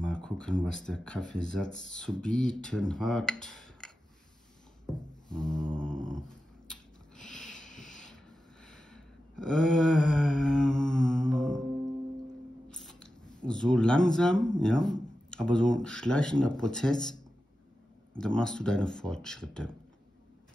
Mal gucken, was der Kaffeesatz zu bieten hat. Hm. Ähm, so langsam, ja, aber so ein schleichender Prozess, da machst du deine Fortschritte.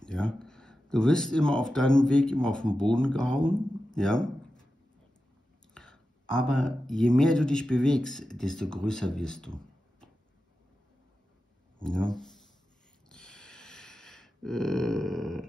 Ja, du wirst immer auf deinem Weg immer auf den Boden gehauen, ja. Aber je mehr du dich bewegst, desto größer wirst du. Ja. Äh,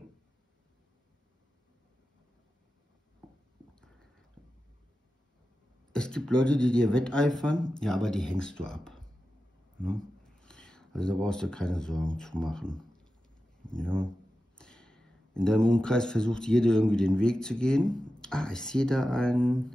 es gibt Leute, die dir wetteifern, ja, aber die hängst du ab. Ne? Also da brauchst du keine Sorgen zu machen. Ja. In deinem Umkreis versucht jeder irgendwie den Weg zu gehen. Ah, ich sehe da ein hm,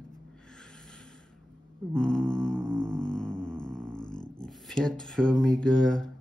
pferdförmige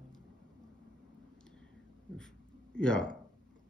ja,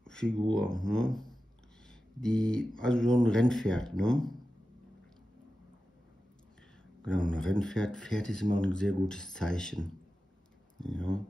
Figur, ne? die, also so ein Rennpferd, ne? Genau, ein Rennpferd, Pferd ist immer ein sehr gutes Zeichen. Ja.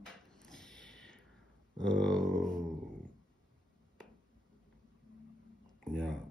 Äh, ja.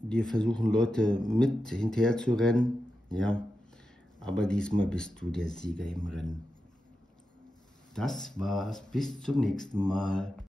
Dir versuchen Leute mit hinterher zu rennen, ja. Aber diesmal bist du der Sieger im Rennen. Das war's. Bis zum nächsten Mal.